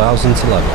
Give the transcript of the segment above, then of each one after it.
1000 to level.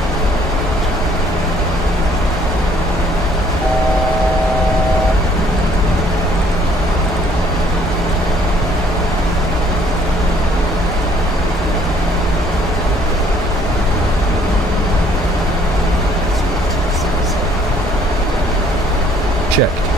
Checked.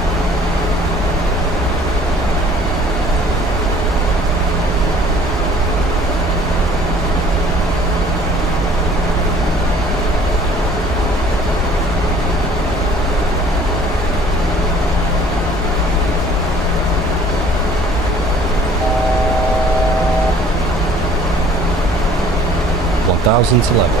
One thousand level.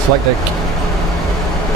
Flight deck.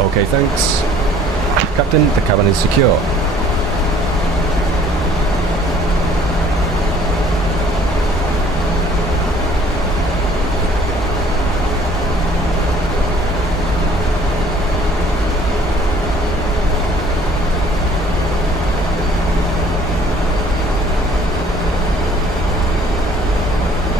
Okay, thanks. Captain, the cabin is secure.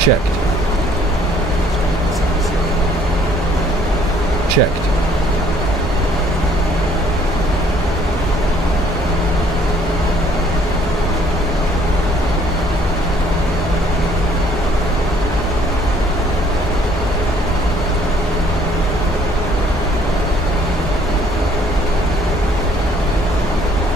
Checked. Checked.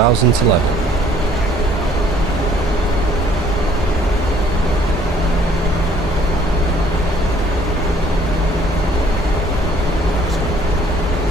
One thousand to level.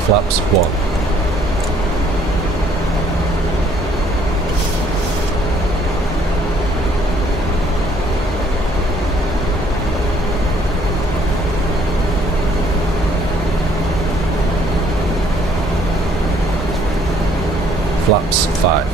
Flaps one. Flaps five.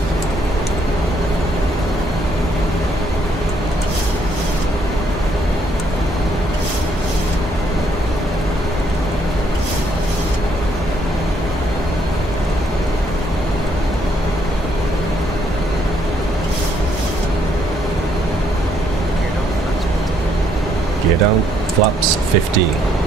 Gear down, flaps 15.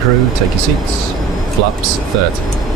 Crew, take your seats. Flaps 30.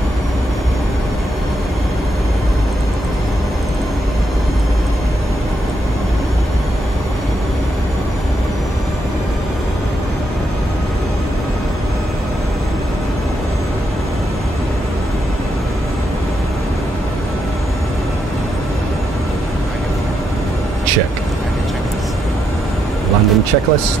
checklist,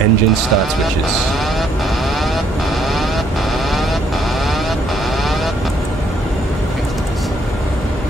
engine start switches.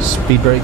Speed brake,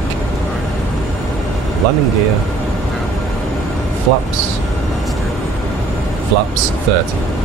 landing gear, flaps, flaps 30.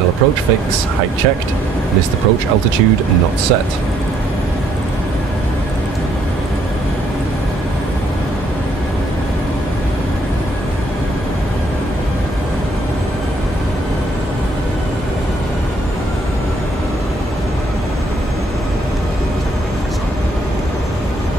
Final approach fix, height checked, missed approach altitude not set.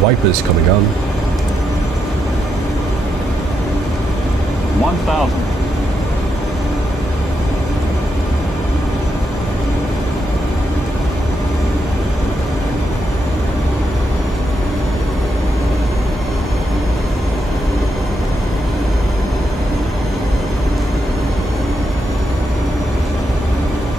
Wipers coming on,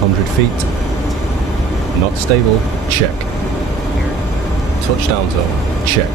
500 feet. Not stable, check. Touchdown zone, check.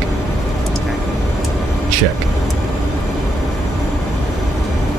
Check.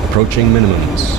Approaching minimums.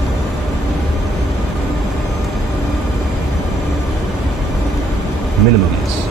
Minimums.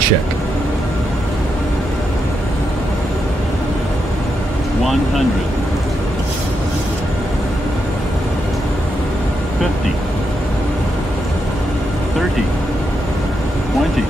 Check. 100. 50, 30, 20,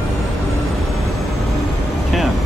10,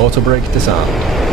Auto brake disarmed.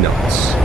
nuts.